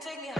take me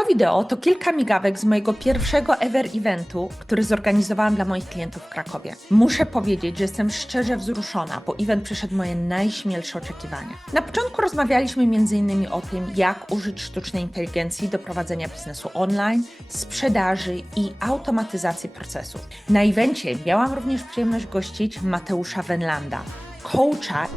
To wideo to kilka migawek z mojego pierwszego ever eventu, który zorganizowałam dla moich klientów w Krakowie. Muszę powiedzieć, że jestem szczerze wzruszona, bo event przeszedł moje najśmielsze oczekiwania. Na początku rozmawialiśmy m.in. o tym, jak użyć sztucznej inteligencji do prowadzenia biznesu online, sprzedaży i automatyzacji procesów. Na evencie miałam również przyjemność gościć Mateusza Wenlanda, coacha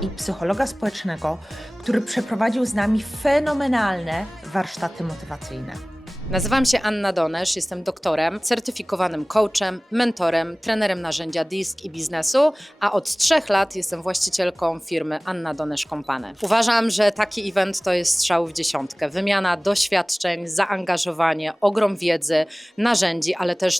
i psychologa społecznego, który przeprowadził z nami fenomenalne warsztaty motywacyjne. Nazywam się Anna Donesz, jestem doktorem, certyfikowanym coachem, mentorem, trenerem narzędzia DISK i biznesu, a od trzech lat jestem właścicielką firmy Anna Donesz Company. Uważam, że taki event to jest strzał w dziesiątkę. Wymiana doświadczeń, zaangażowanie, ogrom wiedzy, narzędzi, ale też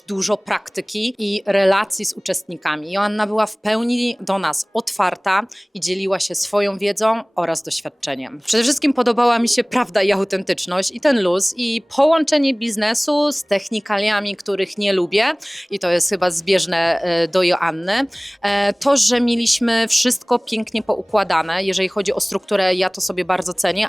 dużo praktyki i relacji z uczestnikami. Joanna była w pełni do nas otwarta i dzieliła się swoją wiedzą oraz doświadczeniem. Przede wszystkim podobała mi się prawda i autentyczność i ten luz i połączenie biznesu z technikaliami, których nie lubię i to jest chyba zbieżne e, do Joanny. E, To, że mieliśmy wszystko pięknie poukładane, jeżeli chodzi o strukturę, ja to sobie bardzo cenię,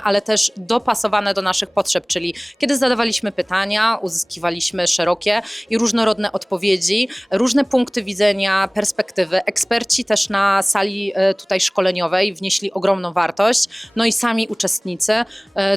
ale też dopasowane do naszych potrzeb, czyli kiedy zadawaliśmy pytania, uzyskiwaliśmy szerokie i różnorodne odpowiedzi, różne punkty widzenia, perspektywy. Eksperci też na sali e, tutaj szkoleniowej wnieśli ogromną wartość, no i sami uczestnicy,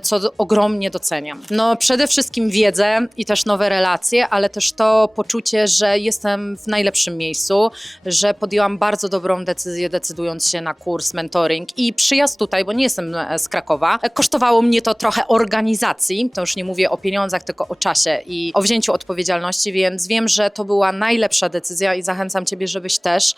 co ogromnie doceniam. No przede wszystkim wiedzę i też nowe relacje, ale też to poczucie, że jestem w najlepszym miejscu, że podjęłam bardzo dobrą decyzję decydując się na kurs mentoring i przyjazd tutaj, bo nie jestem e, z Krakowa. E, Kosztowało mnie to trochę organizacji, to już nie mówię o pieniądzach, tylko o czasie i o wzięciu odpowiedzialności, więc wiem, że to była najlepsza decyzja i zachęcam Ciebie, żebyś też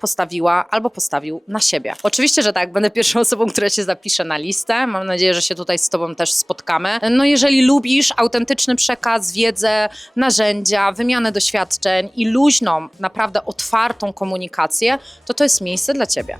postawiła albo postawił na siebie. Oczywiście, że tak, będę pierwszą osobą, która się zapisze na listę. Mam nadzieję, że się tutaj z Tobą też spotkamy. No jeżeli lubisz autentyczny przekaz, wiedzę, narzędzia, wymianę doświadczeń i luźną, naprawdę otwartą komunikację, to to jest miejsce dla Ciebie.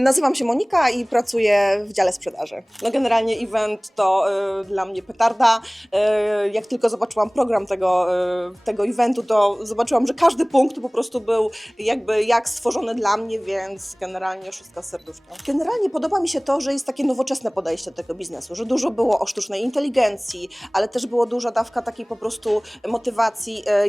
Nazywam się Monika i pracuję w dziale sprzedaży. No generalnie event to e, dla mnie petarda. E, jak tylko zobaczyłam program tego, e, tego eventu, to zobaczyłam, że każdy punkt po prostu był jakby jak stworzony dla mnie, więc generalnie szóstka z serduszkiem. Generalnie podoba mi się to, że jest takie nowoczesne podejście do tego biznesu, że dużo było o sztucznej inteligencji, ale też było duża dawka takiej po prostu motywacji, e,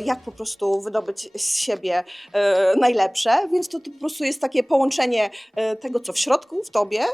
jak po prostu wydobyć z siebie e, najlepsze, więc to, to po prostu jest takie połączenie e, tego, co w środku, w tobie,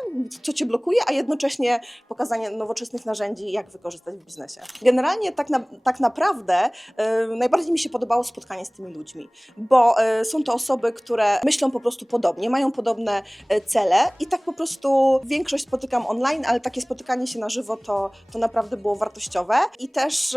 co cię blokuje, a jednocześnie pokazanie nowoczesnych narzędzi, jak wykorzystać w biznesie. Generalnie tak, na, tak naprawdę e, najbardziej mi się podobało spotkanie z tymi ludźmi, bo e, są to osoby, które myślą po prostu podobnie, mają podobne e, cele i tak po prostu większość spotykam online, ale takie spotykanie się na żywo to, to naprawdę było wartościowe i też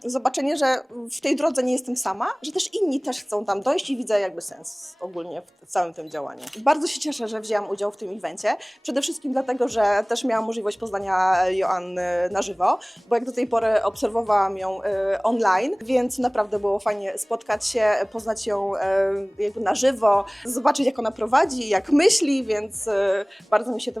zobaczenie, że w tej drodze nie jestem sama, że też inni też chcą tam dojść i widzę jakby sens ogólnie w całym tym działaniu. Bardzo się cieszę, że wzięłam udział w tym evencie, przede wszystkim dlatego, że też miałam możliwość poznania Joanny na żywo, bo jak do tej pory obserwowałam ją e, online, więc naprawdę było fajnie spotkać się, poznać ją e, jakby na żywo, zobaczyć jak ona prowadzi, jak myśli, więc e, bardzo mi się to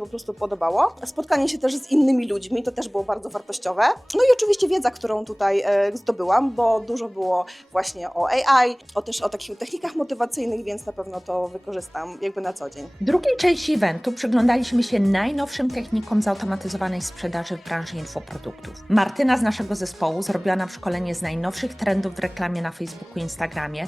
po prostu podobało. Spotkanie się też z innymi ludźmi, to też było bardzo wartościowe. No i oczywiście wiedza, którą tutaj zdobyłam, bo dużo było właśnie o AI, o też o takich technikach motywacyjnych, więc na pewno to wykorzystam jakby na co dzień. W drugiej części eventu przyglądaliśmy się najnowszym technikom zautomatyzowanej sprzedaży w branży infoproduktów. Martyna z naszego zespołu zrobiła nam szkolenie z najnowszych trendów w reklamie na Facebooku i Instagramie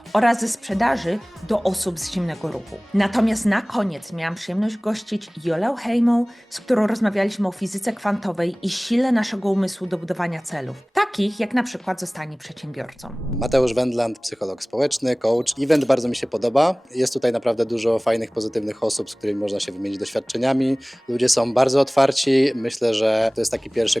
oraz ze sprzedaży do osób z zimnego ruchu. Natomiast na koniec miałam przyjemność gościć Jolę Hejmą, z którą rozmawialiśmy o fizyce kwantowej i sile naszego umysłu do budowania celów, takich jak na przykład zostanie przedsiębiorcą. Mateusz Wendland, psycholog społeczny, coach. Event bardzo mi się podoba. Jest tutaj naprawdę dużo fajnych, pozytywnych osób, z którymi można się wymienić doświadczeniami. Ludzie są bardzo otwarci. Myślę, że to jest taki pierwszy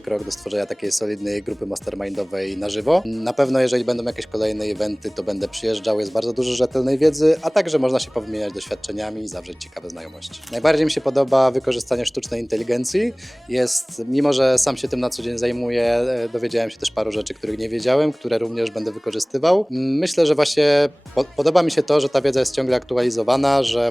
krok do stworzenia takiej solidnej grupy mastermindowej na żywo. Na pewno, jeżeli będą jakieś kolejne eventy, to będę przyjeżdżał. Jest bardzo dużo rzetelnej wiedzy, a także można się powymieniać doświadczeniami i zawrzeć ciekawe znajomości. Najbardziej mi się podoba wykorzystanie sztucznej inteligencji. Jest, mimo że sam się tym na co dzień zajmuję, e, dowiedziałem się też paru rzeczy, których nie wiedziałem, które również będę wykorzystywał. Myślę, że właśnie po, podoba mi się to, że ta wiedza jest ciągle aktualizowana, że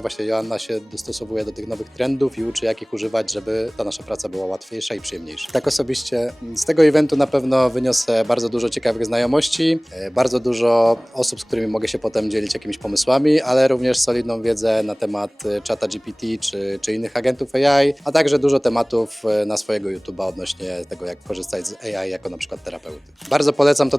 właśnie Joanna się dostosowuje do tych nowych trendów i uczy, jak ich używać, żeby ta nasza praca była łatwiejsza i przyjemniejsza. Tak osobiście mm, z tego eventu na pewno wyniosę bardzo dużo ciekawych znajomości, e, bardzo dużo osób, z którymi mogę się potem dzielić jakimiś pomysłami, ale również solidną wiedzę na temat e, czata GPT czy, czy innych agentów AI, a także dużo tematów e, na swojego YouTube'a odnośnie tego, jak korzystać z AI jako na przykład terapeuty. Bardzo polecam to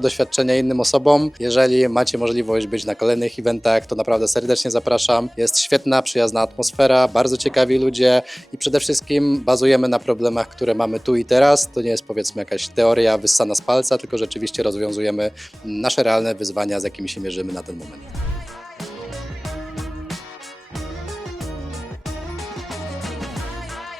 doświadczenie innym osobom. Jeżeli macie możliwość być na kolejnych eventach, to naprawdę serdecznie zapraszam. Jest świetna, przyjazna atmosfera, bardzo ciekawi ludzie i przede wszystkim bazujemy na problemach, które mamy tu i teraz. To nie jest powiedzmy jakaś teoria wyssana z palca, tylko rzeczywiście rozwiązujemy nasze realne wyzwania, z jakimi się mierzymy na ten moment.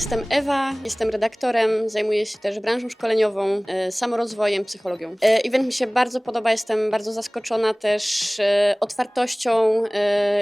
Jestem Ewa, jestem redaktorem, zajmuję się też branżą szkoleniową, e, samorozwojem, psychologią. E, Event mi się bardzo podoba, jestem bardzo zaskoczona też e, otwartością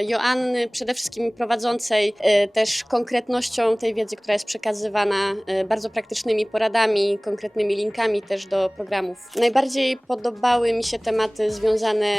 Joanny, przede wszystkim prowadzącej, też konkretnością tej wiedzy, która jest przekazywana, bardzo praktycznymi poradami, konkretnymi linkami też do programów. Najbardziej podobały mi się tematy związane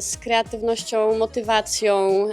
z kreatywnością, motywacją,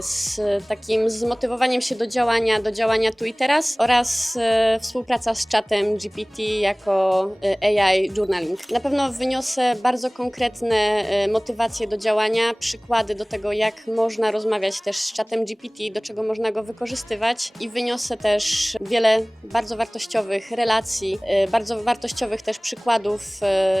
z takim zmotywowaniem się do działania, do działania tu i teraz oraz e, współpraca z czatem GPT jako e, AI journaling. Na pewno wyniosę bardzo konkretne e, motywacje do działania, przykłady do tego, jak można rozmawiać też z czatem GPT, do czego można go wykorzystywać i wyniosę też wiele bardzo wartościowych relacji, bardzo wartościowych też przykładów,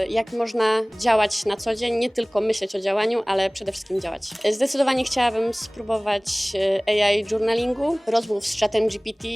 jak można działać na co dzień, nie tylko myśleć o działaniu, ale przede wszystkim działać. Zdecydowanie chciałabym spróbować AI journalingu, rozmów z czatem GPT,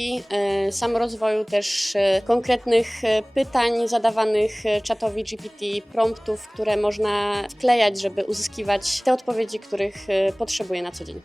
samorozwoju też e, konkretnych e, pytań zadawanych e, czatowi GPT, promptów, które można wklejać, żeby uzyskiwać te odpowiedzi, których e, potrzebuję na co dzień.